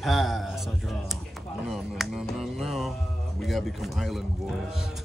pass. I'll draw. No, no, no, no, no. We gotta become island boys.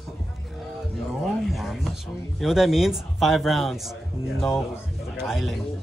No, man, this way. You know what that means? Five rounds. No island.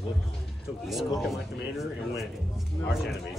Let's go. Look at my commander and win. Arch enemy.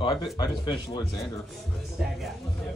Oh, I, I just finished Lord Xander.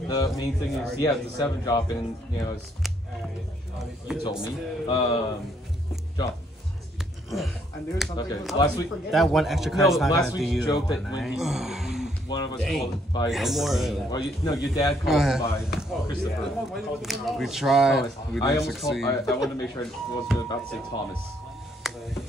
The main thing is, yeah, the seven drop and you know, it's, you told me. Um, John. Okay, last week, That one extra no, card's not last gonna do week's you. joke that when, he, when one of us called it by, or you, no, your dad called ahead. it by Christopher. We tried. We I didn't almost called, succeed. I, I wanted to make sure I wasn't about to say Thomas.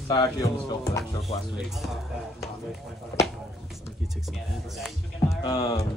I actually almost fell for that joke last week. You took some hits. Um,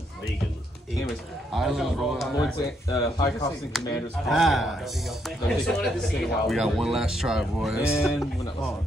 Vegan. anyways, Island Lord boys. Xan- uh, high costing commanders. Pass. They'll take- take a while. We got one last try, boys. And when else? Oh,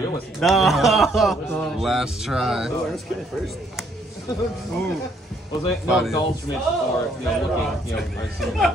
you're listening. No. Last try. Was it? No, Body. it's or you know looking. You know, I assume you're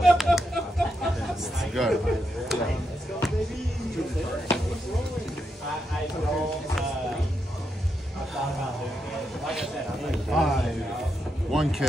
listening. Good. Five. 1K.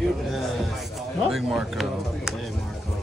Yes. Big Marco. Hey, Marco.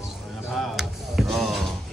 Oh.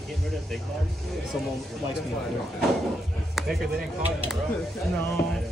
Someone likes me. Baker, they didn't call you, bro. No.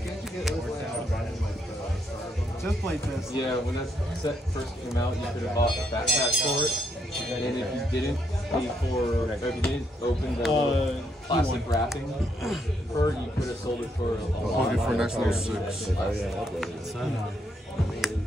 Just like this. Yeah, when that set first came out, you could have bought a backpack for it, and if you didn't pay for, if you didn't open the Uh, plastic wrapping for it, you could have sold it for a lot. Looking for next level six.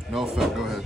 No effect. Go ahead.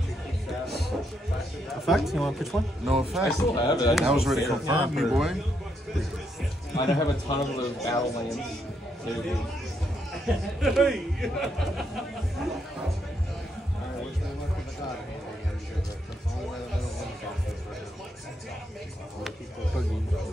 Effect? You want to pitch one? No I effect. still have it. I That was don't already care. confirmed, me boy. I don't have a ton of those battle lands. Maybe.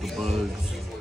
The bugs.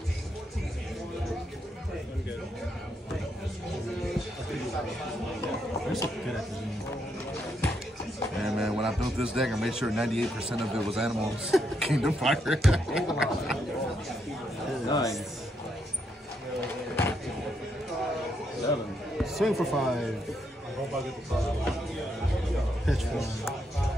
This deck, I made sure 98% of it was animals. Kingdom Fire. Nice. Seven. Swing for five. Pitch one.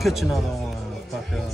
Pitch another one. Fuck up.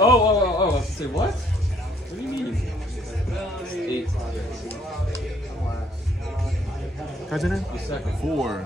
Oh, oh, oh, oh, I was gonna say what? What do you mean? Eight. President? The second. Four.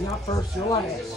Not first, you're last.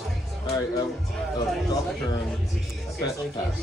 Alright, um, uh, drop a turn. Set, pass.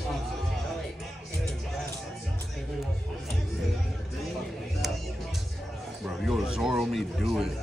Bro, you go to Zoro me, do it.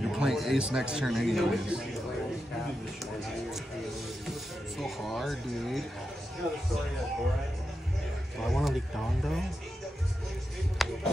You're playing ace next turn anyways. So hard, dude. Do I want to leak down though? Go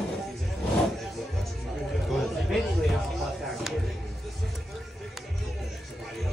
ahead.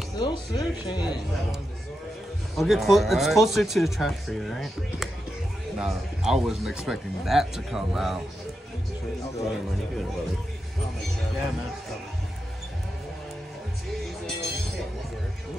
Still searching. I'll get clo- it's closer to the trash for you, right? Nah, I wasn't expecting that to come out. Yeah, man.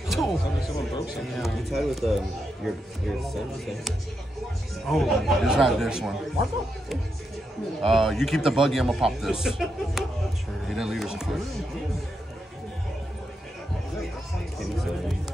Somebody, someone broke something. Yeah. You tied with um, your your son. Okay. Oh, It's not this one. Uh, you keep the buggy, I'm gonna pop this. You didn't leave us a foot.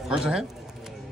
Cards in hand?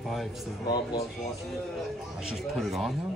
five. So. Rob loves watching. Let's just put it on him.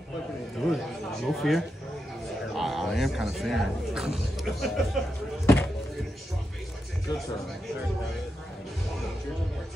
Do it. No fear. I, I am kind of fearing. Good turn.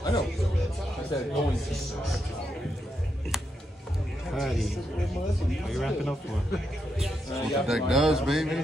I know. I said going to. Alrighty. What are you wrapping up for? What the deck does, baby.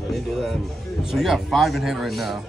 I didn't do that. So you got five in hand right now.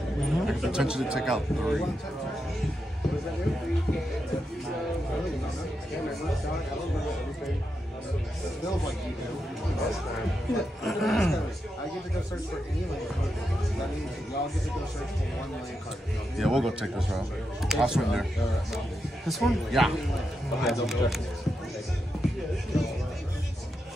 I could potentially take out three. I get to go search for any land card. That means y'all get to go search for one land card. Yeah, we'll go take this route. I'll swing there. This one? Yeah. Okay,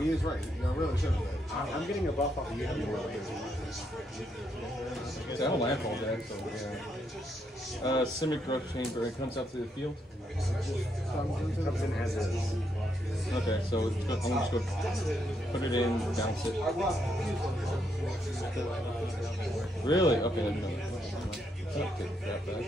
he is right. You know, really should have. I'm, I'm getting a buff off of you. See, I don't landfall deck, so yeah. Uh, Simic Growth Chamber. It comes out to the field. Comes in as is. Okay, so it's go- I'm just going to put it in, bounce it. Really? Okay, no. I'll take that back.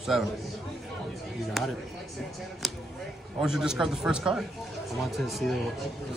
Seven. You got it. Why don't you discard the first card? I want to see the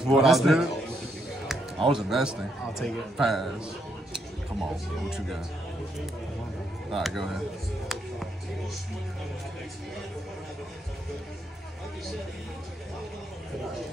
What I did? investment. I was investing. I'll take it. Pass. Come on, what you got? All right, go ahead.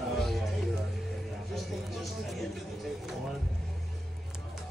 Oh, One,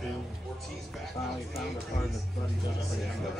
two. Finally found a card that's bloody just for the number.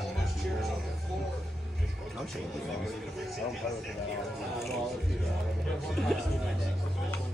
I'm changing things. I don't play with it at all.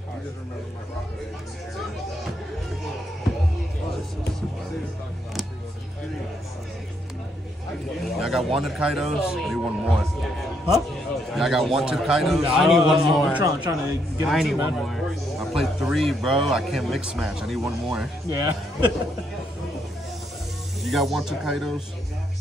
I just remember my proclamation. Yeah, I got wanted Kaidos. I need one more. Huh? Yeah, I got wanted Kaidos. I need one more. I'm trying, trying to get I need one more. I played three, bro. I can't mix match. I need one more. Yeah. You got wanted Kaidos?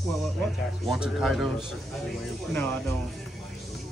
well, what, what? Wanted Kaidos? No, I don't.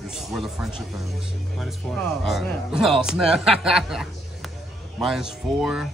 It's where the friendship ends. Minus four. Oh, All snap. Oh, snap. Minus four.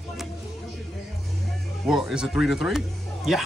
Well, is it three to three? Yeah.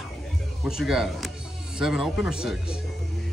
What you got? Seven open or six?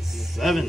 Seven.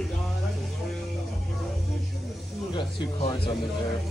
You got two cards on there.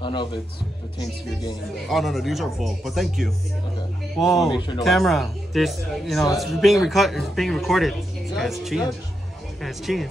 I don't know if it pertains to your game, but Oh no, no, these are both. But thank you. okay. Whoa, sure no- camera. There's, you know, it's being recorded. It's being recorded. This guy's cheating. This guy's cheating.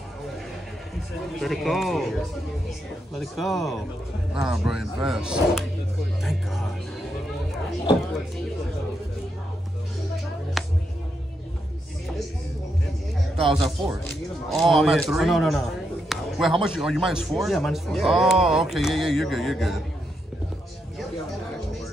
Let it go. Let it go. Nah, bro, invest. Thank God. No, I was at four. Oh, oh I'm oh, yeah. at three. Oh, no, no, no. Wait, how much? Are you minus four? Yeah, minus four. Oh, okay. Yeah, yeah, you're good. You're good.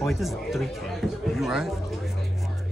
Oh, wait, this is three cards. You right?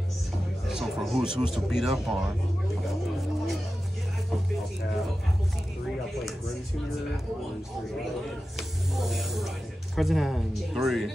So for who's who's to beat up on? Three, I'll play Grim Tutor. One, three. Cards in hand. Three.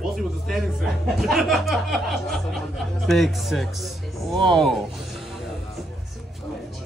We'll see what the standings say. Big six. Whoa.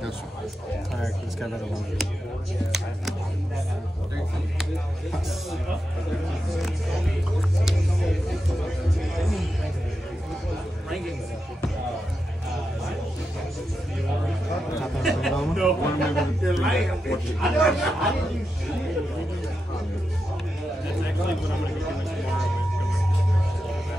This one. Alright, let's get another one.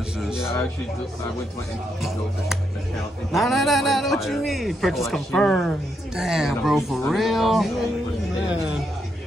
Is this? Yeah, I actually I went to my NTT account. No, no, no, no, no, what you mean? Purchase confirmed. Damn, bro, for real?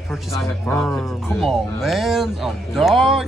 Purchase I have not confirmed. Come on, man. A dog?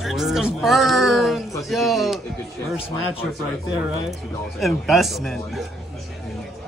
Purchase confirmed. Yo, a good, a good chance first matchup right there, right? Investment.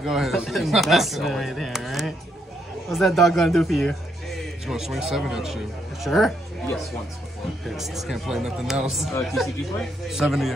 Go ahead. Investment right there, right? What's that dog gonna do for you? He's gonna swing seven at you. Sure. Yes, once before. Just can't play nothing else. Uh, TCG play? Seventy.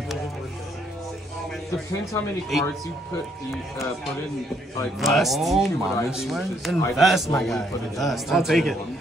Depends how many cards you put you uh, put in. Like Invest. Oh, my, I this way? is just- I Invest, my guy. in Invest. into I'll take it. ones.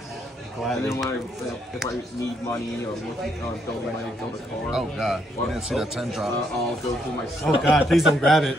And then when I, if I need money or working on building money, build a car. Oh god, I didn't see that ten Uh, drop. I'll go through my Oh god, please don't grab it.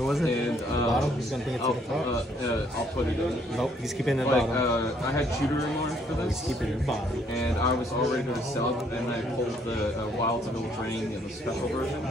What was it? And bottom? uh, He's gonna bring it to I'll, the top. uh, uh, I'll put it in. Nope, he's keeping it in the Like bottom. uh, I had tutoring orders for this. He's keeping it in the bottom. and I was all ready to sell it, and I pulled the uh, Wild to Build Drain in the special version.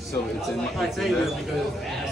So it's in, it's in there.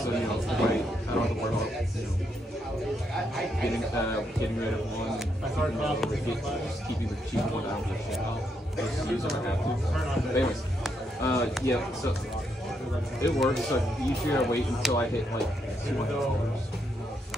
So, you know, if I, I don't have to worry about, you know, getting, uh, getting rid of one, keeping, get, just keeping the cheap one out of the shit. Just use it when I have to. But anyways, uh, yeah, so it works. So usually I wait until I hit like $200,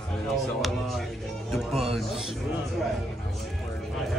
and then I'll sell it. The bugs.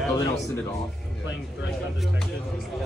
Oh, then I'll send it off. Playing Threat Undetected,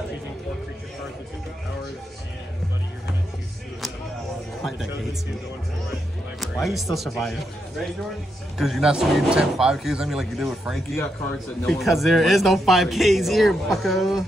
choosing four creature cards with superpowers, and buddy, you're going to choose two of them. My deck hates me. Go into the right library. Why you still surviving? Because you're not swinging 10 5Ks at me like you did with Frankie. You got cards that no Because one there is no 5Ks here, bucko.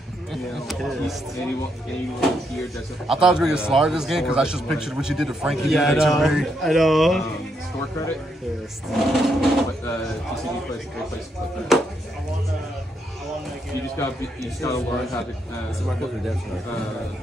Anyone anyone here doesn't. I thought I was going to get slaughtered this game because I just pictured what you did to Frankie. Yeah, I It's a very- know. I know. Um, store credit, Yes. but uh, TCG plays they play split credit. You just got you just gotta learn how to uh, Marco's redemption. uh,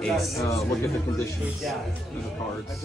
Ace. uh, look at the conditions of the cards.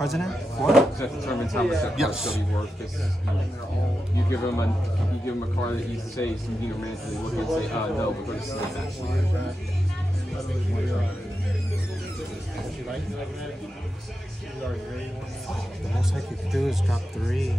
Cards in there? What? That determines how much that Yes. gonna be worth. 'cause, you, know, you give them a you give them a card that you say some you know randomly look and say, uh, no, we're gonna see that. The most I could do is drop three.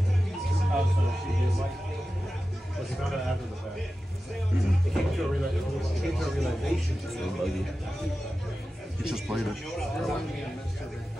He just played it.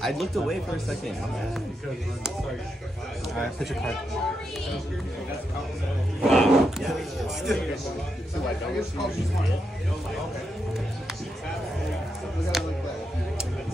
I looked away for a second. Alright, put your card.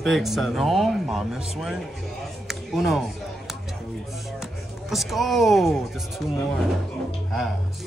Big seven. No, mom, this way. Uno. Let's go. Just two more. Pass.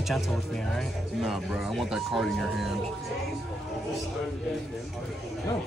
Be gentle with me, alright? No, bro, I want that card in your hand. No.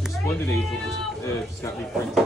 Your Splendid Angel just, uh, just got reprinted.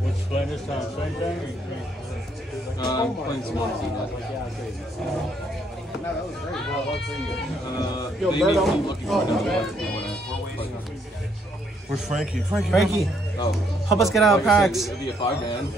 What's playing this time? Same thing? Uh, I'm playing some more wanna. Where's Frankie? Frankie. Frankie, Oh, help us get out of packs. it'll be a five man.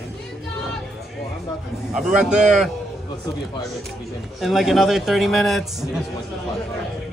I'll be right there. Let's still be a five man. to beat him. In like another 30 minutes. He just went to the five man.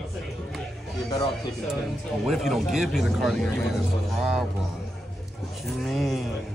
You're better off taking ten. But what if you don't give me the card in your hand? That's the problem. What you mean?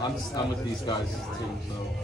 I'm just, I'm with these guys too, so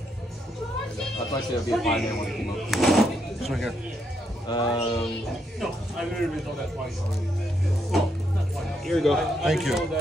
that's why I said it'll be a five man when it came up. This one here. Um, Here we go. Thank you. All right,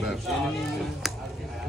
bet.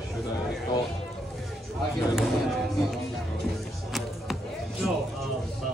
should I call?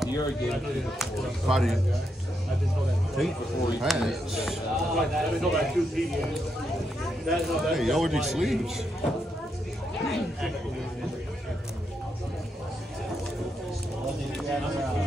You already gave it to me before. How do you? Before you Thanks.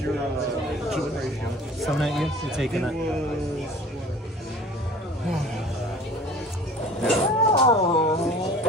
Hey, yo, with these sleeves. Something at you? You taking it?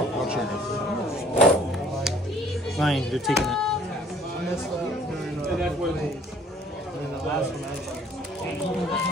I'll check. Fine, you're taking it.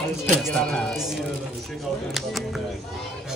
It's pissed, that pass. There's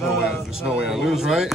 no way. There's no way I lose, right?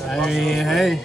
Hey, hey.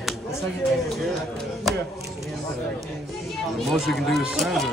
The most you can do is seven.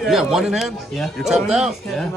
Yeah, one in hand. Yeah. You're tapped out. Yeah.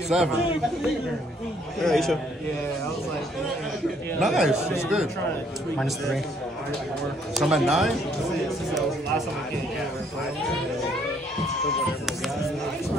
Seven. Yeah, you should. Nice. That's good. Minus three. So I'm at nine.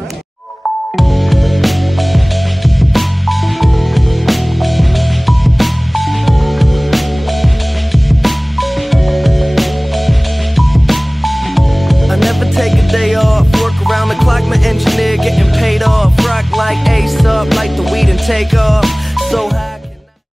I